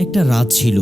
একটা রাত ছিল।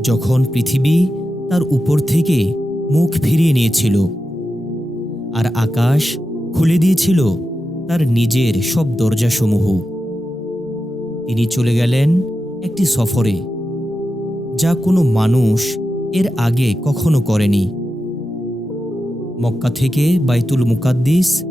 যখন পৃথিবী তার উপর থেকে মুখ ফিরিয়ে নিয়েছিল আর আকাশ খুলে দিয়েছিল তার নিজের সব দরজাসমূহ। তিনি চলে গেলেন একটি সফরে, যা কোনো মানুষ এর আগে কখনো করেনি। মক্কা থেকে বাইতুল মুকাদ্দিস,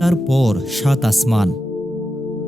তারপর সাত আসমান।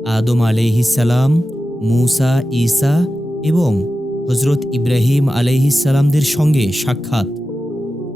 আদম আলাইহিসালাম মুসা, ঈসা এবং হজরত ইব্রাহিম আলাইহিসালামদের সঙ্গে সাক্ষাৎ।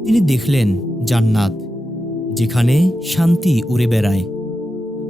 তিনি দেখলেন জান্নাত, যেখানে শান্তি উড়ে বেড়ায়।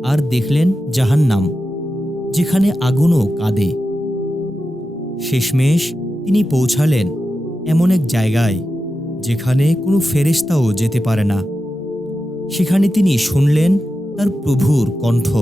আর দেখলেন জাহান্নাম, যেখানে আগুনও কাঁদে। শেষমেশ তিনি পৌঁছালেন এমন এক জায়গায়, যেখানে কোনো ফেরেস্তাও যেতে পারে না। সেখানে তিনি শুনলেন তার প্রভুর কণ্ঠ।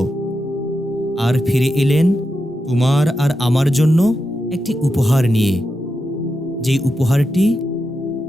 আর ফিরে এলেন, তোমার আর আমার জন্য একটি উপহার নিয়ে। যেই উপহারটি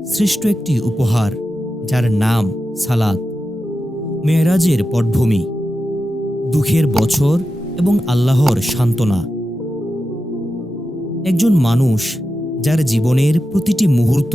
শ্রেষ্ঠ একটি উপহার, যার নাম সালাত। মেহরাজের পটভূমি, দুঃখের বছর এবং আল্লাহর সান্ত্বনা। একজন মানুষ যার জীবনের প্রতিটি মুহূর্ত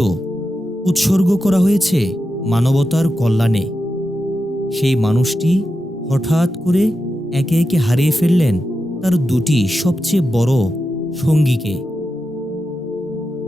উৎসর্গ করা হয়েছে মানবতার কল্যাণে, সেই মানুষটি হঠাৎ করে একে একে হারিয়ে ফেললেন তার দুটি সবচেয়ে বড় সঙ্গীকে।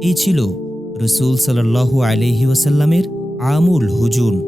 এই ছিল রসুল সাল্লাহু আলহি ওয়াসাল্লামের আমুল হুজুন,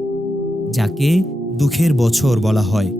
যাকে দুঃখের বছর বলা হয়।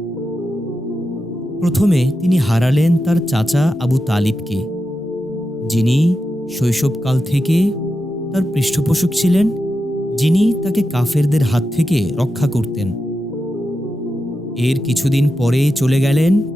প্রথমে তিনি হারালেন তার চাচা আবু তালিবকে, যিনি শৈশবকাল থেকে তার পৃষ্ঠপোষক ছিলেন, যিনি তাকে কাফেরদের হাত থেকে রক্ষা করতেন। এর কিছুদিন পরে চলে গেলেন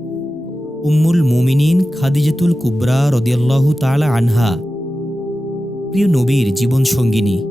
উম্মুল মুমিনিন খাদিজাতুল কুবরা রদিয়াল্লাহু তালা আনহা। প্রিয় নবীর জীবন সঙ্গিনী,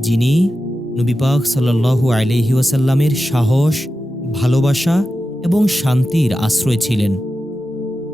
যিনি নবী পাক সাল্লাল্লাহু আলাইহি ওয়াসাল্লামের সাহস, ভালোবাসা এবং শান্তির আশ্রয় ছিলেন।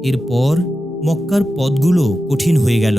এরপর মক্কার পদগুলো কঠিন হয়ে গেল।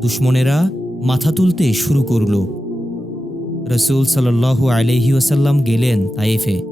দুশ্মনেরা মাথা তুলতে শুরু করল। রসুল সাল্লাল্লাহু আলাইহি ওয়াসাল্লাম গেলেন তায়েফে।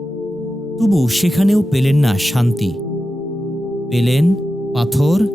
তবু সেখানেও পেলেন না শান্তি। পেলেন পাথর,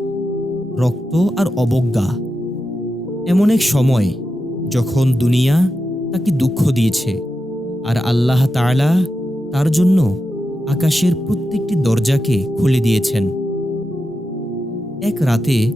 রক্ত আর অবজ্ঞা। এমন এক সময় যখন দুনিয়া তাকে দুঃখ দিয়েছে আর আল্লাহ তালা তার জন্য আকাশের প্রত্যেকটি দরজাকে খুলে দিয়েছেন। এক রাতে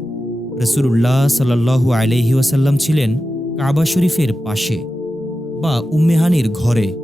রসুল্লাহ সাল্লাহু আলহি ওয়াসাল্লাম ছিলেন কাবা শরীফের পাশে বা উম্মেহানির ঘরে।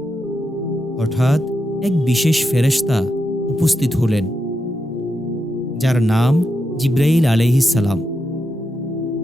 হঠাৎ এক বিশেষ ফেরেশতা উপস্থিত হলেন। যার নাম জিব্রাইল আলাইহিসাল্লাম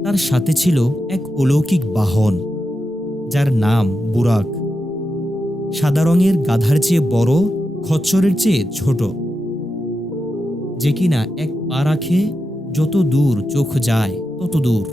তার সাথে ছিল এক অলৌকিক বাহন, যার নাম বুরাক। সাদা রঙের গাধার চেয়ে বড়, খচ্চরের চেয়ে ছোট। যে কিনা এক পা রাখে, যত দূর চোখ যায়, তত দূর।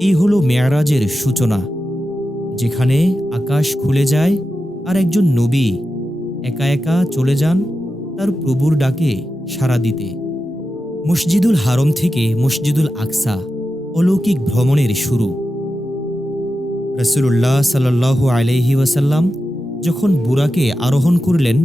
এই হলো মেয়ারাজের সূচনা, যেখানে আকাশ খুলে যায় আর একজন নবী একা একা চলে যান, তার প্রভুর ডাকে সাড়া দিতে। মসজিদুল হারম থেকে মসজিদুল আকসা অলৌকিক ভ্রমণের শুরু। রসুল্লাহ সাল্লাহ আলহি ওয়াসাল্লাম যখন বুরাকে আরোহণ করলেন,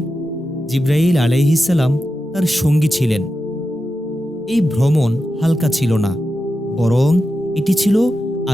জিব্রাইল আলাইহিসাল্লাম তার সঙ্গী ছিলেন। এই ভ্রমণ হালকা ছিল না, বরং এটি ছিল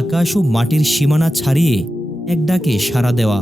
আকাশ ও মাটির সীমানা ছাড়িয়ে এক ডাকে সাড়া দেওয়া।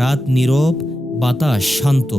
রাত নীরব, বাতাস শান্ত।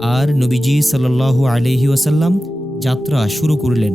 আর নবীজি সাল্লাহ আলহি ওয়াসাল্লাম যাত্রা শুরু করলেন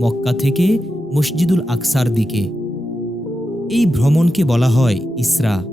মক্কা থেকে মসজিদুল আকসার দিকে। এই ভ্রমণকে বলা হয় ইসরা।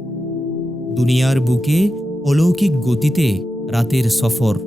দুনিয়ার বুকে অলৌকিক গতিতে রাতের সফর।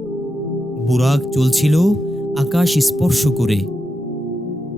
বুরাক চলছিল আকাশ স্পর্শ করে।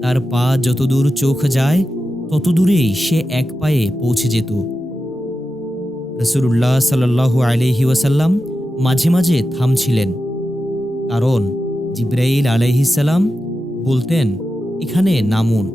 তার পা যতদূর চোখ যায় তত দূরেই সে এক পায়ে পৌঁছে যেত। রসুল্লাহ সাল্লাহু আলহি ওয়াসাল্লাম মাঝে মাঝে থামছিলেন। কারণ জিব্রাইল আলাইহিসাল্লাম বলতেন, এখানে নামুন।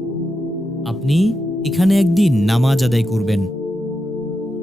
আপনি এখানে একদিন নামাজ আদায় করবেন।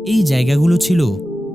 এই জায়গাগুলো ছিল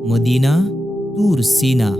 মদিনা, তুর সিনা,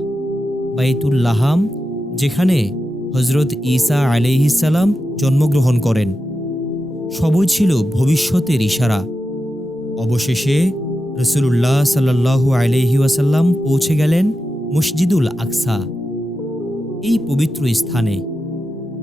বাইতুল্লাহাম, যেখানে হজরত ঈসা আলাইহিসাল্লাম জন্মগ্রহণ করেন। সবই ছিল ভবিষ্যতের ইশারা। অবশেষে রসুল্লাহ সাল্লাহু আলহি ওয়াসাল্লাম পৌঁছে গেলেন মসজিদুল আকসা। এই পবিত্র স্থানে,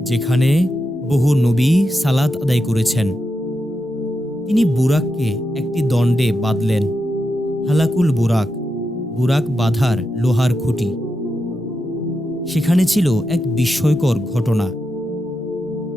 যেখানে বহু নবী সালাত আদায় করেছেন। তিনি বুরাককে একটি দণ্ডে বাঁধলেন। হালাকুল বুরাক বুরাক বাঁধার লোহার খুঁটি। সেখানে ছিল এক বিস্ময়কর ঘটনা।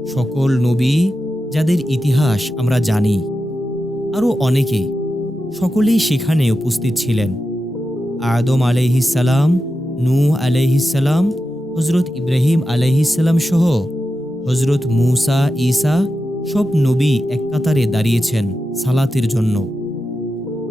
সকল নবী যাদের ইতিহাস আমরা জানি, আরও অনেকে সকলেই সেখানে উপস্থিত ছিলেন। আদম আলাইহিসাল্লাম নূ আলাইহিসাল্লাম হজরত ইব্রাহিম আলাইহিসাল্লাম সহ হজরত মুসা, ঈসা সব নবী এক কাতারে দাঁড়িয়েছেন সালাতের জন্য।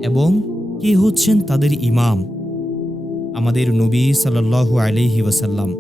এবং কে হচ্ছেন তাদের ইমাম? আমাদের নবী সাল্লাল্লাহু আলাইহি ওয়াসাল্লাম।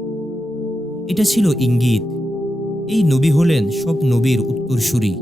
এটা ছিল ইঙ্গিত। এই নবী হলেন সব নবীর উত্তরসূরি।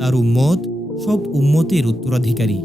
তার উম্মত সব উম্মতের উত্তরাধিকারী।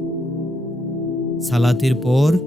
সালাতের পর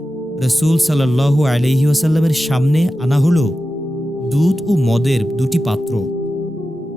রসুল সাল্লাল্লাহু আলাইহি ওয়াসাল্লামের সামনে আনা হলো দুধ ও মদের দুটি পাত্র।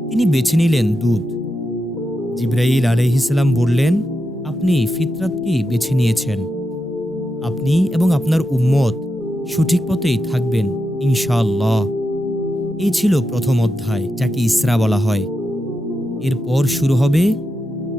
তিনি বেছে নিলেন দুধ। জিব্রাইল আলাইহিসাল্লাম বললেন, আপনি ফিতরাতকেই বেছে নিয়েছেন? আপনি এবং আপনার উম্মত সঠিক পথেই থাকবেন, ইনশাআল্লাহ। এই ছিল প্রথম অধ্যায়, যাকে ইসরা বলা হয়। এরপর শুরু হবে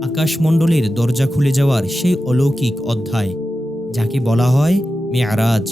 আকাশমণ্ডলের দরজা খুলে যাওয়ার সেই অলৌকিক অধ্যায়, যাকে বলা হয় মেয়ারাজ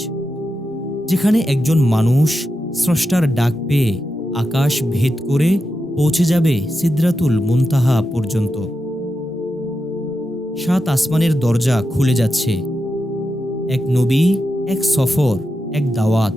যেখানে একজন মানুষ স্রষ্টার ডাক পেয়ে আকাশ ভেদ করে পৌঁছে যাবে সিদ্রাতুল মুনতাহা পর্যন্ত। সাত আসমানের দরজা খুলে যাচ্ছে। এক নবী, এক সফর, এক দাওয়াত।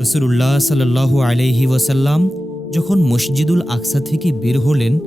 রসুল্লাহ সাল্লাহু আলহি ওয়াসাল্লাম যখন মসজিদুল আকসা থেকে বের হলেন,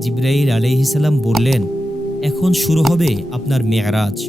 জিব্রাইল আলহিসাল্লাম বললেন এখন শুরু হবে আপনার মেয়ারাজ।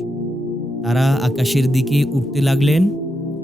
তারা আকাশের দিকে উঠতে লাগলেন।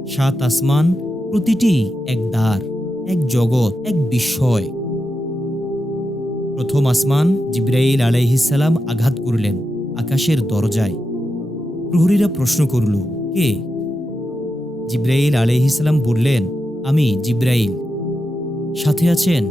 সাত আসমান, প্রতিটি এক দ্বার, এক জগৎ, এক বিস্ময়। প্রথম আসমান জিব্রাইল আলাইহিসাল্লাম আঘাত করলেন আকাশের দরজায়। প্রহরীরা প্রশ্ন করল, কে? জিব্রাইল আলাইহিসাল্লাম বললেন, আমি জিব্রাইল। সাথে আছেন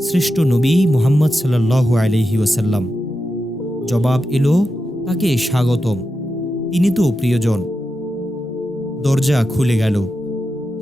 শ্রেষ্ঠ নবী মোহাম্মদ সাল্লাহ আলহি ওসাল্লাম জবাব এলো, তাকে স্বাগতম। তিনি তো প্রিয়জন। দরজা খুলে গেল।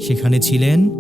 সেখানে ছিলেন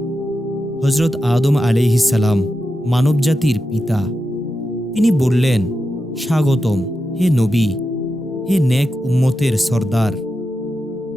হজরত আদম আলিহিসাল্লাম মানবজাতির পিতা। তিনি বললেন, স্বাগতম, হে নবী, হে নেক উম্মতের সর্দার।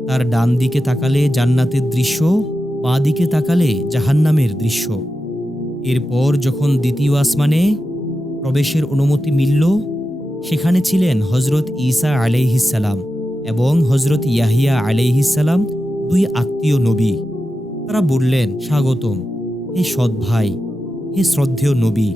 তার ডান দিকে তাকালে জান্নাতের দৃশ্য, বাঁ দিকে তাকালে জাহান্নামের দৃশ্য। এরপর যখন দ্বিতীয় আসমানে প্রবেশের অনুমতি মিলল সেখানে ছিলেন হজরত ঈসা আলাইহিসাল্লাম এবং হজরত ইয়াহিয়া আলাইহিসাল্লাম দুই আত্মীয় নবী। তারা বললেন, স্বাগতম। হে সৎ ভাই, হে শ্রদ্ধেয় নবী।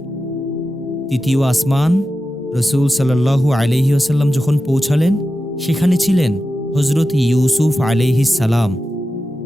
তৃতীয় আসমান, রসুল সাল্লাহু আলহি আসাল্লাম যখন পৌঁছালেন, সেখানে ছিলেন হজরত ইউসুফ সালাম,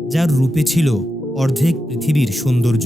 যার রূপে ছিল অর্ধেক পৃথিবীর সৌন্দর্য।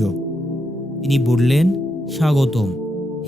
তিনি বললেন, স্বাগতম।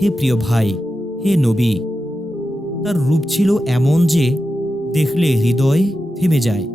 হে প্রিয় ভাই, হে নবী। তার রূপ ছিল এমন যে দেখলে হৃদয় থেমে যায়।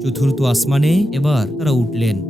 চতুর্থ আসমানে এবার তারা উঠলেন।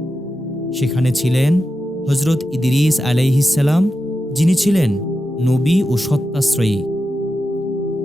সেখানে ছিলেন হজরত ইদিরিস আলাইহিসাল্লাম যিনি ছিলেন নবী ও সত্তাশ্রয়ী।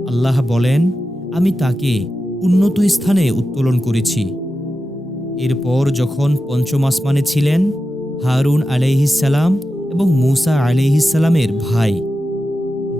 আল্লাহ বলেন, আমি তাকে উন্নত স্থানে উত্তোলন করেছি। এরপর যখন পঞ্চম আসমানে ছিলেন, হারুন আলাইহিসাল্লাম এবং মুসা আলাইহিসাল্লামের ভাই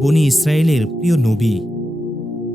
বনি ইসরায়েলের প্রিয় নবী।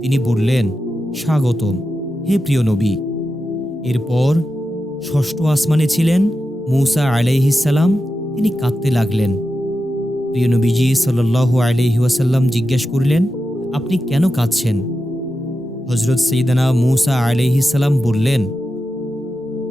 তিনি বললেন, স্বাগতম, হে প্রিয় নবী। এরপর ষষ্ঠ আসমানে ছিলেন মৌসা আলাইহিসাল্লাম তিনি কাঁদতে লাগলেন। প্রিয় নবীজি সাল্লু আলহি ওয়াসাল্লাম জিজ্ঞেস করলেন, আপনি কেন কাঁদছেন? হজরত সৈদানা মৌসা আলহিসাল্লাম বললেন,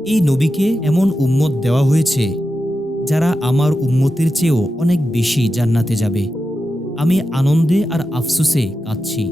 এই নবীকে এমন উম্মত দেওয়া হয়েছে, যারা আমার উম্মতের চেয়েও অনেক বেশি জান্নাতে যাবে। আমি আনন্দে আর আফসোসে কাঁদছি।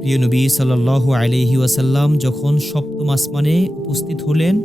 প্রিয় নবী সাল্লাহু আলহি ওয়াসাল্লাম যখন সপ্তম আসমানে উপস্থিত হলেন,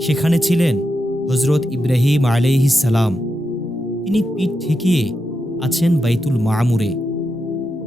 সেখানে ছিলেন হজরত ইব্রাহিম আলহি সালাম। তিনি পিঠ ঠেকিয়ে আছেন বাইতুল মামুরে,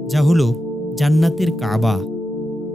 যা হল জান্নাতের কাবা,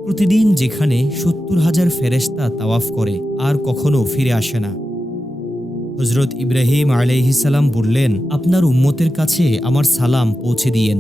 প্রতিদিন যেখানে সত্তর হাজার ফেরেস্তা তাওয়াফ করে, আর কখনো ফিরে আসে না। হজরত ইব্রাহিম আলাইহিসাল্লাম বললেন, আপনার উম্মতের কাছে আমার সালাম পৌঁছে দিয়েন।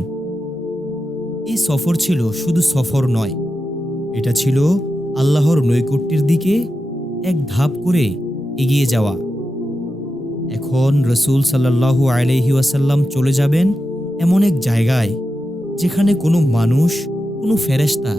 এই সফর ছিল শুধু সফর নয়, এটা ছিল আল্লাহর নৈকট্যের দিকে এক ধাপ করে এগিয়ে যাওয়া। এখন রসুল সাল্লাল্লাহু আলাইহি ওয়াসাল্লাম চলে যাবেন এমন এক জায়গায়, যেখানে কোনো মানুষ, কোনো ফেরেশতা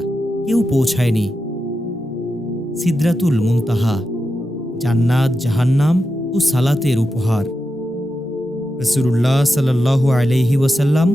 কেউ পৌঁছায়নি। সিদ্রাতুল মুনতাহা, জান্নাত, জাহান্নাম ও সালাতের উপহার। রসুল্লাহ সাল্লাল্লাহু আলাইহি ওয়াসাল্লাম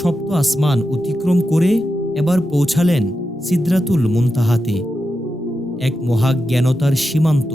সপ্ত আসমান অতিক্রম করে এবার পৌঁছালেন সিদ্রাতুল মুনতাহাতে, এক মহাজ্ঞানতার সীমান্ত,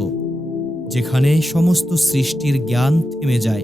যেখানে সমস্ত সৃষ্টির জ্ঞান থেমে যায়।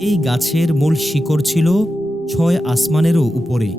এই গাছের মূল শিকড় ছিল ছয় আসমানেরও উপরে,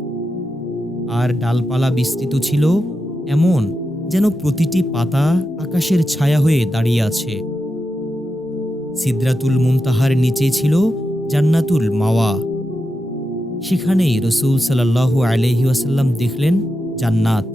আর ডালপালা বিস্তৃত ছিল এমন যেন প্রতিটি পাতা আকাশের ছায়া হয়ে দাঁড়িয়ে আছে। সিদ্রাতুল মুনতাহার নিচে ছিল জান্নাতুল মাওয়া। সেখানেই রসুল সাল্লাল্লাহু আলহি আসাল্লাম দেখলেন জান্নাত।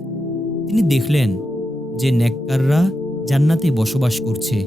তিনি দেখলেন যে নেককাররা জান্নাতে বসবাস করছে।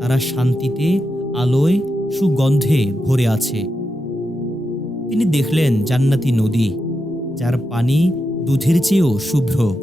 তারা শান্তিতে, আলোয়, সুগন্ধে ভরে আছে। তিনি দেখলেন জান্নাতি নদী, যার পানি দুধের চেয়েও শুভ্র,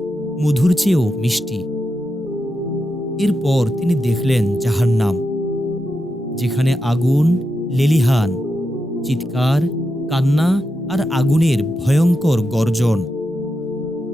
মধুর চেয়েও মিষ্টি। এরপর তিনি দেখলেন জাহান্নাম। যেখানে আগুন, লেলিহান, চিৎকার, কান্না আর আগুনের ভয়ঙ্কর গর্জন।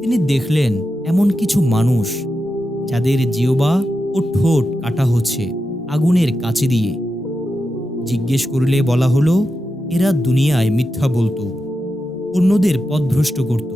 তিনি দেখলেন এমন কিছু মানুষ যাদের জিওবা ও ঠোঁট কাটা হচ্ছে আগুনের কাছে দিয়ে। জিজ্ঞেস করলে বলা হলো, এরা দুনিয়ায় মিথ্যা বলতো, অন্যদের পথভ্রষ্ট করত।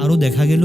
আরও দেখা গেল,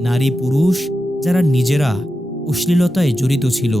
নারী পুরুষ যারা নিজেরা অশ্লীলতায় জড়িত ছিল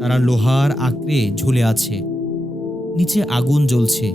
তারা লোহার আঁকড়ে ঝুলে আছে, নিচে আগুন জ্বলছে।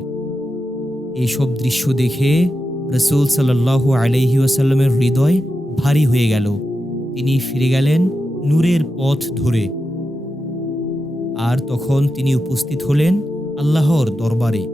এইসব দৃশ্য দেখে রসুল সাল্লাহ আলহি আসাল্লামের হৃদয় ভারী হয়ে গেল। তিনি ফিরে গেলেন নূরের পথ ধরে। আর তখন তিনি উপস্থিত হলেন আল্লাহর দরবারে।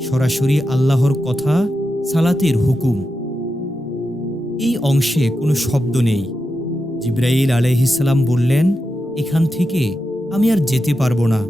সরাসরি আল্লাহর কথা, সালাতের হুকুম। এই অংশে কোনো শব্দ নেই। জিব্রাইল আলহিসাল্লাম বললেন এখান থেকে আমি আর যেতে পারব না।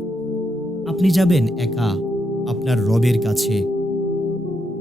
আপনি যাবেন একা, আপনার রবের কাছে।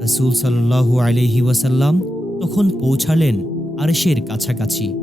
রসুল সাল্লাহু আলহি ওয়াসাল্লাম তখন পৌঁছালেন আরশের কাছাকাছি,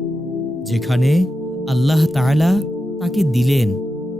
যেখানে আল্লাহ তাআলা তাকে দিলেন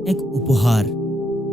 এক উপহার।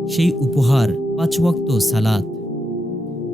সেই উপহার পাঁচ ওয়াক্ত সালাত।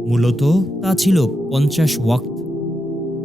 মূলত তা ছিল পঞ্চাশ ওয়াক্ত।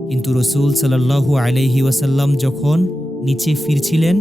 কিন্তু রসুল সাল্লাহু আলহি ওয়াসাল্লাম যখন নিচে ফিরছিলেন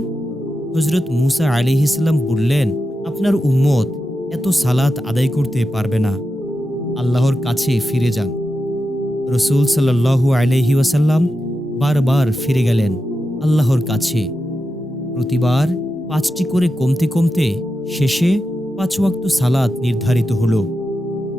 হজরত মুসা আলিহিসাল্লাম বললেন, আপনার উম্মত এত সালাত আদায় করতে পারবে না। আল্লাহর কাছে ফিরে যান। রসুল সাল্লাহু আলহি ওয়াসাল্লাম বারবার ফিরে গেলেন আল্লাহর কাছে। প্রতিবার পাঁচটি করে কমতে কমতে শেষে পাঁচ ওয়াক্ত সালাত নির্ধারিত হল।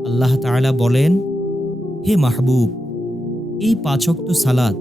আল্লাহ তালা বলেন, হে মাহবুব, এই পাঁচ ওয়াক্ত সালাত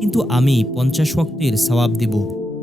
কিন্তু আমি পঞ্চাশ ওয়াক্তের সওয়াব দেব।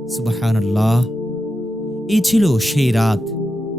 সুবাহান আল্লাহ এই ছিল সেই রাত,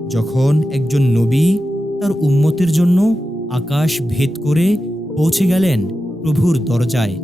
যখন একজন নবী তার উম্মতের জন্য আকাশ ভেদ করে পৌঁছে গেলেন প্রভুর দরজায়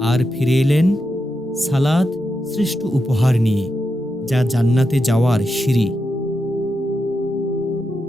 আর ফিরে এলেন সালাদ শ্রেষ্ঠ উপহার নিয়ে, যা জান্নাতে যাওয়ার সিঁড়ি।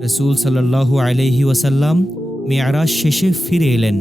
রসুল সাল্লাহু আলহি ওয়াসাল্লাম মেয়ারাজ শেষে ফিরে এলেন।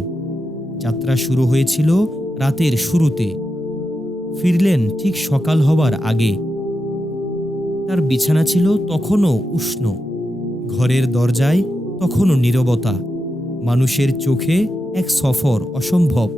যাত্রা শুরু হয়েছিল রাতের শুরুতে। ফিরলেন ঠিক সকাল হবার আগে। তার বিছানা ছিল তখনও উষ্ণ। ঘরের দরজায় তখনও নীরবতা। মানুষের চোখে এক সফর অসম্ভব।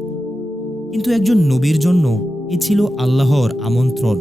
কিন্তু একজন নবীর জন্য এ ছিল আল্লাহর আমন্ত্রণ।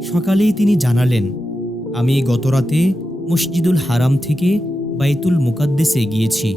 সকালেই তিনি জানালেন, আমি গতরাতে মসজিদুল হারাম থেকে বাইতুল মুকাদ্দেসে গিয়েছি।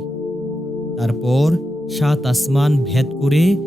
তারপর সাত আসমান ভেদ করে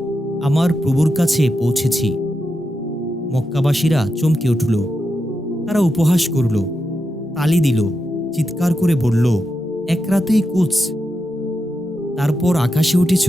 আমার প্রভুর কাছে পৌঁছেছি। মক্কাবাসীরা চমকে উঠল। তারা উপহাস করল, তালি দিল, চিৎকার করে বলল, এক রাতেই কুচ। তারপর আকাশে উঠেছ?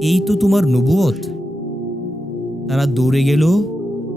এই তো তোমার নবুয়ত তারা দৌড়ে গেল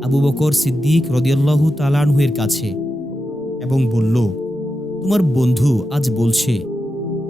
আবু বকর সিদ্দিক রদিয়াল্লাহু তালানহুয়ের কাছে এবং বলল, তোমার বন্ধু আজ বলছে,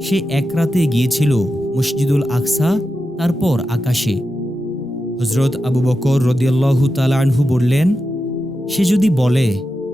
সে এক রাতে গিয়েছিল মসজিদুল আকসা, তারপর আকাশে। হজরত আবু বকর রদিয়াল্লাহু তালানহু বললেন, সে যদি বলে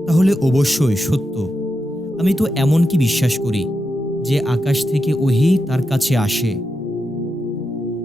তাহলে অবশ্যই সত্য। আমি তো এমন কি বিশ্বাস করি যে আকাশ থেকে ওহি তার কাছে আসে।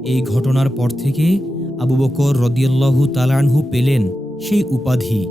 এই ঘটনার পর থেকে আবু বকর রদিয়াল্লাহু তালানহু পেলেন সেই উপাধি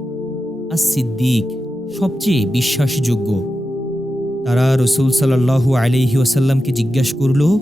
আর সিদ্দিক সবচেয়ে বিশ্বাসযোগ্য। তারা রসুল সাল্লাহু আলহি ওয়াসাল্লামকে জিজ্ঞাসা করল,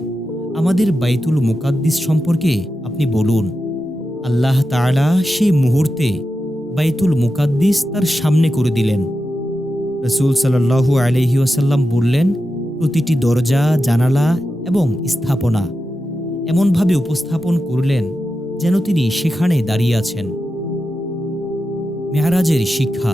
আমাদের বাইতুল মুকাদ্দিস সম্পর্কে আপনি বলুন। আল্লাহ তাআলা সেই মুহূর্তে বাইতুল মুকাদ্দিস তার সামনে করে দিলেন। রসুল সাল্লাহু আলহি ওয়াসাল্লাম বললেন, প্রতিটি দরজা, জানালা এবং স্থাপনা এমনভাবে উপস্থাপন করলেন যেন তিনি সেখানে দাঁড়িয়ে আছেন। মেহারাজের শিক্ষা,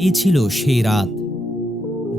এ ছিল সেই রাত।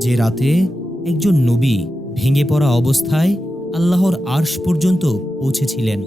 যে রাতে একজন নবী ভেঙে পড়া অবস্থায় আল্লাহর আর্শ পর্যন্ত পৌঁছেছিলেন।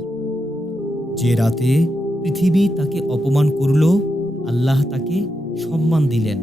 যে রাতে পৃথিবী তাকে অপমান করল, আল্লাহ তাকে সম্মান দিলেন,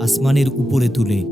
আসমানের উপরে তুলে।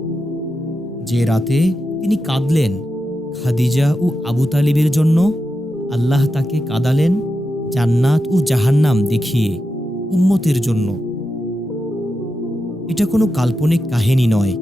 যে রাতে তিনি কাঁদলেন, খাদিজা ও আবু তালিবের জন্য আল্লাহ তাকে কাঁদালেন জান্নাত ও জাহান্নাম দেখিয়ে উম্মতের জন্য। এটা কোনো কাল্পনিক কাহিনী নয়।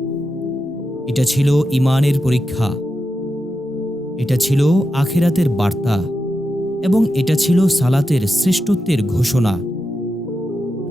এটা ছিল ইমানের পরীক্ষা। এটা ছিল আখেরাতের বার্তা। এবং এটা ছিল সালাতের শ্রেষ্ঠত্বের ঘোষণা।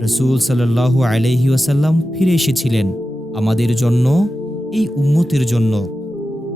রসুল সাল্লাহু আলহি ওয়াসাল্লাম ফিরে এসেছিলেন আমাদের জন্য, এই উম্মতের জন্য,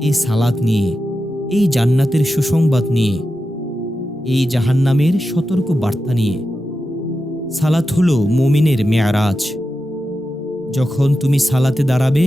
এই সালাত নিয়ে, এই জান্নাতের সুসংবাদ নিয়ে, এই জাহান্নামের সতর্ক বার্তা নিয়ে। সালাত হলো মমিনের মেয়ারাজ। যখন তুমি সালাতে দাঁড়াবে,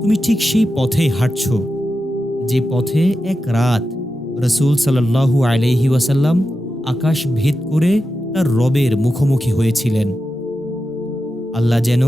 তুমি ঠিক সেই পথেই হাঁটছ, যে পথে এক রাত রসুল সাল্লাহু আলহি ওয়াসাল্লাম আকাশ ভেদ করে তার রবের মুখোমুখি হয়েছিলেন। আল্লাহ যেন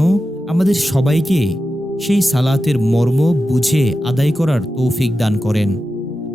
আমাদের সবাইকে সেই সালাতের মর্ম বুঝে আদায় করার তৌফিক দান করেন।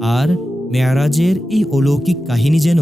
আর মেয়ারাজের এই অলৌকিক কাহিনী যেন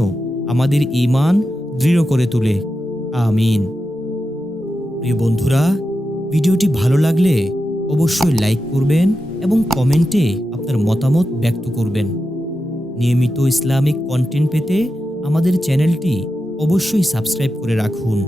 আমাদের ইমান দৃঢ় করে তোলে। আমিন। প্রিয় বন্ধুরা, ভিডিওটি ভালো লাগলে অবশ্যই লাইক করবেন এবং কমেন্টে আপনার মতামত ব্যক্ত করবেন। নিয়মিত ইসলামিক কন্টেন্ট পেতে আমাদের চ্যানেলটি অবশ্যই সাবস্ক্রাইব করে রাখুন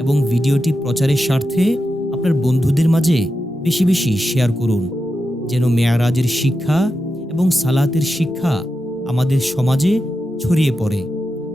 এবং ভিডিওটি প্রচারের স্বার্থে আপনার বন্ধুদের মাঝে বেশি বেশি শেয়ার করুন, যেন মেয়ারাজের শিক্ষা এবং সালাতের শিক্ষা আমাদের সমাজে ছড়িয়ে পড়ে।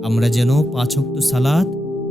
আমরা যেন পাঁচক্ত সালাত,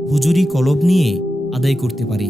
হুজুরি কলব নিয়ে আদায় করতে পারি।